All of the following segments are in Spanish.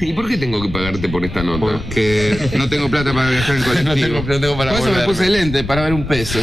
¿Y por qué tengo que pagarte por esta nota? Porque no tengo plata para viajar en colectivo. no tengo, no tengo para por eso me puse lente, para ver un peso.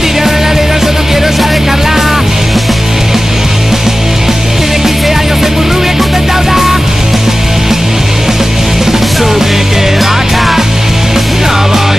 Tiraron la letra, yo no quiero ya dejarla. Tiene 15 años, es muy rubia, contenta ahora. Yo me quedo acá, no.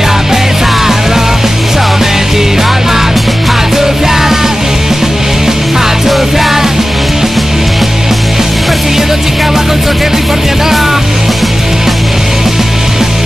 mucho californiana.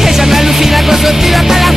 Ella me con su estilo hasta las